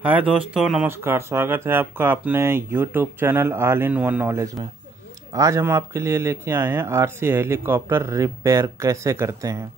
हाय दोस्तों, नमस्कार। स्वागत है आपका अपने YouTube channel All in One Knowledge में। आज हम आपके लिए लेके आए हैं आरसी हेलीकॉप्टर रिपेयर कैसे करते हैं।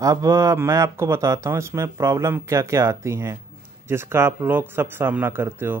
अब मैं आपको बताता हूँ इसमें प्रॉब्लम क्या क्या आती हैं, जिसका आप लोग सब सामना करते हो।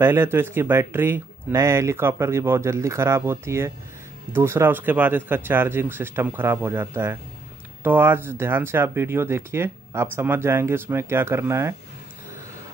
पहले तो इसकी बैटरी, नए हेलीकॉप्टर की बहुत जल्दी ख़राब होती है। दूसरा, उसके बाद इसका चार्जिंग सिस्टम ख़राब हो जाता है। तो आज ध्यान से आप वीडियो देखिए, आप समझ जाएँगे इसमें क्या करना है।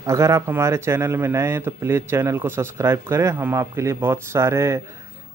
अगर आप हमारे चैनल में नए हैं तो प्लीज़ चैनल को सब्सक्राइब करें। हम आपके लिए बहुत सारे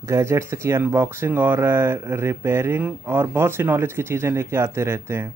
गैजेट्स की अनबॉक्सिंग और रिपेयरिंग और बहुत सी नॉलेज की चीज़ें लेके आते रहते हैं।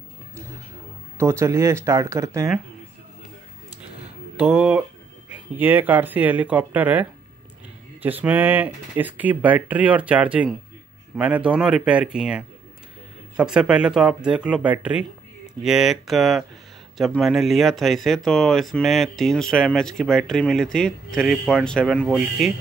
तो चलिए स्टार्ट करते हैं। तो ये एक आरसी हेलीकॉप्टर है, जिसमें इसकी बैटरी और चार्जिंग मैंने दोनों रिपेयर की हैं। सबसे पहले तो आप देख लो बैटरी। ये एक जब मैंने लिया था इसे तो इसमें 300 सौ की बैटरी मिली थी 3.7 वोल्ट की,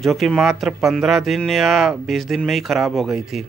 जो कि मात्र 15 दिन या 20 दिन में ही ख़राब हो गई थी।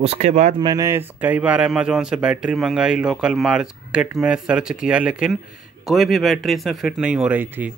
उसके बाद मैंने कई बार अमेज़ोन से बैटरी मंगाई लोकल मार्केट में सर्च किया, लेकिन कोई भी बैटरी इसमें फ़िट नहीं हो रही थी।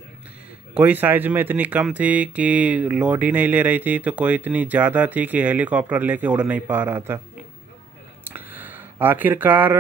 कोई साइज़ में इतनी कम थी कि लोड ही नहीं ले रही थी तो कोई इतनी ज़्यादा थी कि हेलीकॉप्टर लेके उड़ नहीं पा रहा था। आखिरकार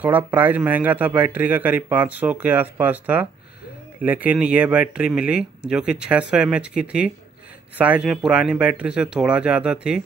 थोड़ा प्राइस महँगा था बैटरी का करीब 500 के आसपास था, लेकिन ये बैटरी मिली, जो कि 600 सौ की थी। साइज़ में पुरानी बैटरी से थोड़ा ज़्यादा थी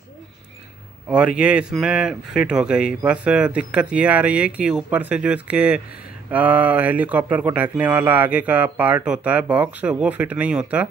और ये इसमें फिट हो गई। बस दिक्कत ये आ रही है कि ऊपर से जो इसके हेलीकॉप्टर को ढकने वाला आगे का पार्ट होता है बॉक्स वो फिट नहीं होता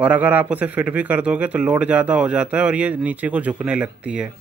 और अगर आप उसे फिट भी कर दोगे तो लोड ज़्यादा हो जाता है और ये नीचे को झुकने लगती है।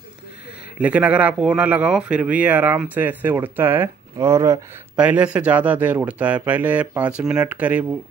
लेकिन अगर आप वो ना लगाओ, फिर भी ये आराम से ऐसे उड़ता है। और पहले से ज़्यादा देर उड़ता है। पहले पाँच मिनट करीब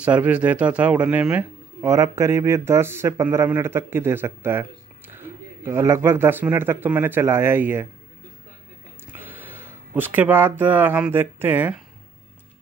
सर्विस देता था उड़ने में और अब करीब ये दस से पंद्रह मिनट तक की दे सकता है। लगभग दस मिनट तक तो मैंने चलाया ही है। उसके बाद हम देखते हैं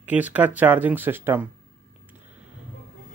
कि इसका चार्जिंग सिस्टम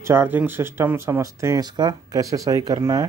चार्जिंग सिस्टम समझते हैं इसका कैसे सही करना है।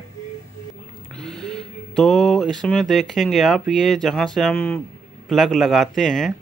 तो इसमें देखेंगे आप ये जहाँ से हम प्लग लगाते हैं,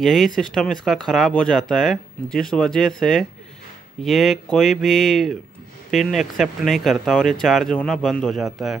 यही सिस्टम इसका ख़राब हो जाता है, जिस वजह से ये कोई भी पिन एक्सेप्ट नहीं करता और ये चार्ज होना बंद हो जाता है।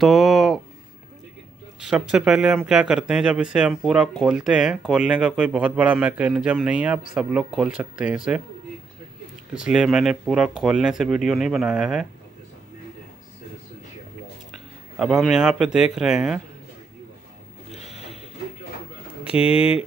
तो सबसे पहले हम क्या करते हैं, जब इसे हम पूरा खोलते हैं, खोलने का कोई बहुत बड़ा मैकेनिज़्म नहीं है, आप सब लोग खोल सकते हैं इसे। इसलिए मैंने पूरा खोलने से वीडियो नहीं बनाया है। अब हम यहाँ पे देख रहे हैं। कि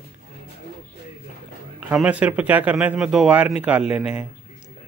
हमें सिर्फ़ क्या करना है, इसमें दो वायर निकाल लेने हैं।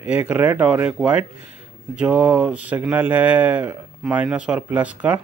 एक रेड और एक वाइट, जो सिग्नल है माइनस और प्लस का।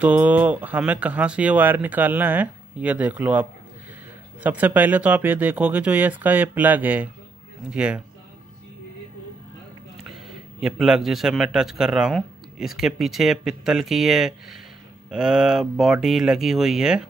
तो हमें कहाँ से ये वायर निकालना है, ये देख लो आप। सबसे पहले तो आप ये देखोगे जो ये इसका ये प्लग है, ये। ये प्लग जिसे मैं टच कर रहा हूँ, इसके पीछे ये पित्तल की ये बॉडी लगी हुई है।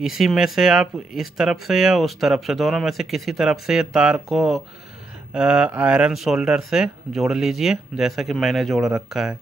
इसी में से आप इस तरफ़ से या उस तरफ़ से, दोनों में से किसी तरफ़ से तार को आयरन शोल्डर से जोड़ लीजिए, जैसा कि मैंने जोड़ रखा है।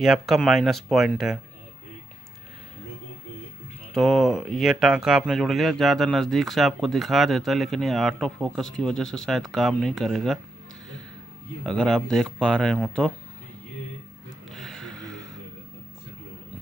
ये आपका माइनस पॉइंट है। तो ये टांका आपने जोड़ लिया, ज़्यादा नज़दीक से आपको दिखा देता है लेकिन ये ऑटो फोकस की वजह से शायद काम नहीं करेगा। अगर आप देख पा रहे हो तो।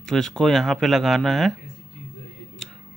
तो इसको यहाँ पे लगाना है।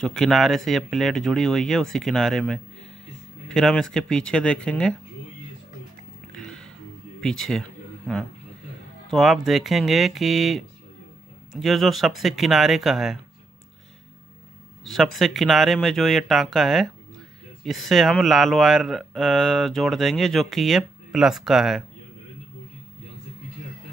जो किनारे से ये प्लेट जुड़ी हुई है, उसी किनारे में। फिर हम इसके पीछे देखेंगे। पीछे हाँ। तो आप देखेंगे कि ये जो सबसे किनारे का है, सबसे किनारे में जो ये टांका है, इससे हम लाल वायर जोड़ देंगे, जो कि ये प्लस का है।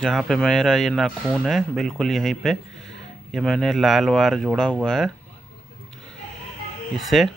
जहाँ पे मेरा ये नाखून है, बिल्कुल यहीं पे। ये मैंने लाल वायर जोड़ा हुआ है। इसे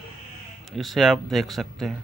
इसे आप देख सकते हैं।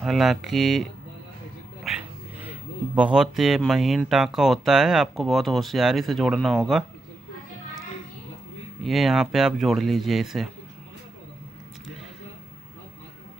हालाँकि बहुत ये महीन टाँका होता है आपको बहुत होशियारी से जोड़ना होगा। ये यहाँ पे आप जोड़ लीजिए इसे।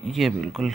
ये बिल्कुल।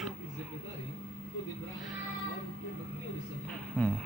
हम्म,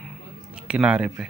किनारे पे।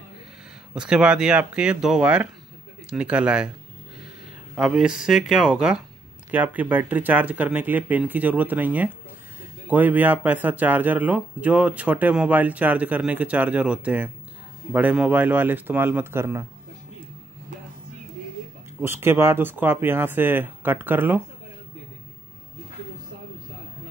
उसके बाद ये आपके दो वायर निकल आए। अब इससे क्या होगा? कि आपकी बैटरी चार्ज करने के लिए पेन की ज़रूरत नहीं है। कोई भी आप ऐसा चार्जर लो, जो छोटे मोबाइल चार्ज करने के चार्जर होते हैं। बड़े मोबाइल वाले इस्तेमाल मत करना। उसके बाद उसको आप यहाँ से कट कर लो।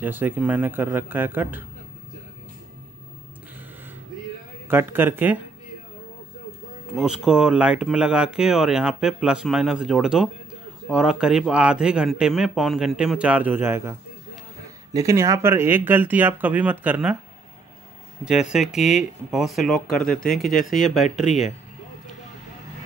जैसे कि मैंने कर रखा है कट। कट करके उसको लाइट में लगा के और यहाँ पे प्लस माइनस जोड़ दो और करीब आधे घंटे में, पौन घंटे में चार्ज हो जाएगा। लेकिन यहाँ पर एक गलती आप कभी मत करना। जैसे कि बहुत से लोग कर देते हैं कि जैसे ये बैटरी है,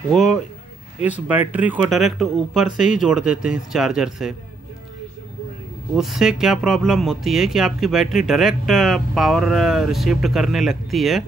वो इस बैटरी को डायरेक्ट ऊपर से ही जोड़ देते हैं इस चार्जर से। उससे क्या प्रॉब्लम होती है कि आपकी बैटरी डायरेक्ट पावर रिसीव्ड करने लगती है।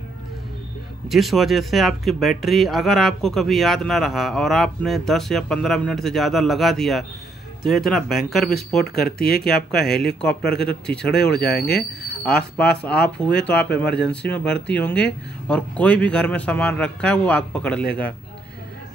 जिस वजह से आपकी बैटरी अगर आपको कभी याद ना रहा और आपने 10 या 15 मिनट से ज़्यादा लगा दिया तो ये इतना भयंकर विस्फोट करती है कि आपका हेलीकॉप्टर के तो चिछड़े उड़ जाएँगे। आसपास आप हुए तो आप इमरजेंसी में भर्ती होंगे और कोई भी घर में सामान रखा है वो आग पकड़ लेगा।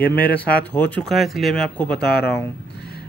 ये मेरे साथ हो चुका है, इसलिए मैं आपको बता रहा हूँ।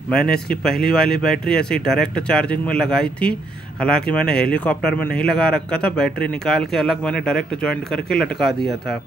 मैंने इसकी पहली वाली बैटरी ऐसे ही डायरेक्ट चार्जिंग में लगाई थी। हालाँकि मैंने हेलीकॉप्टर में नहीं लगा रखा था, बैटरी निकाल के अलग मैंने डायरेक्ट ज्वाइंट करके लटका दिया था।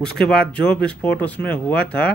उसके बाद जो विस्फोट उसमें हुआ था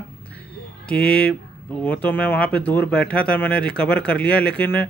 कि वो तो मैं वहाँ पे दूर बैठा था, मैंने रिकवर कर लिया, लेकिन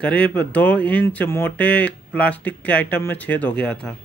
करीब दो इंच मोटे प्लास्टिक के आइटम में छेद हो गया था।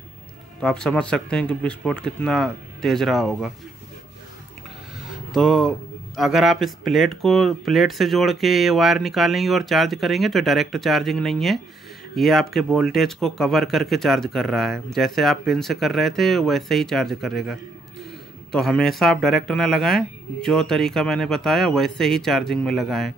तो आप समझ सकते हैं कि विस्फोट कितना तेज़ रहा होगा। तो अगर आप इस प्लेट को, प्लेट से जोड़ के ये वायर निकालेंगे और चार्ज करेंगे तो डायरेक्ट चार्जिंग नहीं है। ये आपके वोल्टेज को कवर करके चार्ज कर रहा है। जैसे आप पिन से कर रहे थे, वैसे ही चार्ज करेगा। तो हमेशा आप डायरेक्ट ना लगाएँ। जो तरीका मैंने बताया, वैसे ही चार्जिंग में लगाएँ।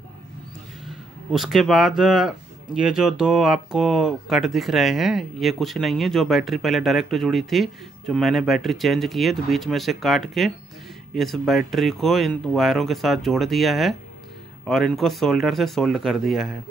उसके बाद, ये जो दो आपको कट दिख रहे हैं, ये कुछ नहीं है। जो बैटरी पहले डायरेक्ट जुड़ी थी, जो मैंने बैटरी चेंज की है तो बीच में से काट के इस बैटरी को इन वायरों के साथ जोड़ दिया है और इनको सोल्डर से सोल्ड कर दिया है।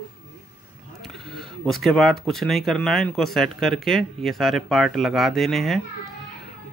उसके बाद कुछ नहीं करना है, इनको सेट करके ये सारे पार्ट लगा देने हैं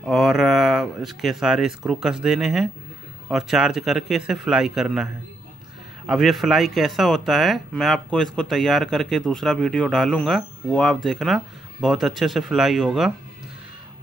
और इसके सारे स्क्रू कस देने हैं और चार्ज करके इसे फ्लाई करना है। अब ये फ्लाई कैसा होता है, मैं आपको इसको तैयार करके दूसरा वीडियो डालूँगा, वो आप देखना, बहुत अच्छे से फ्लाई होगा।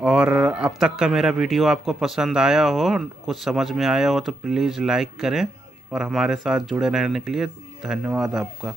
और अब तक का मेरा वीडियो आपको पसंद आया हो, कुछ समझ में आया हो तो प्लीज़ लाइक करें और हमारे साथ जुड़े रहने के लिए धन्यवाद आपका।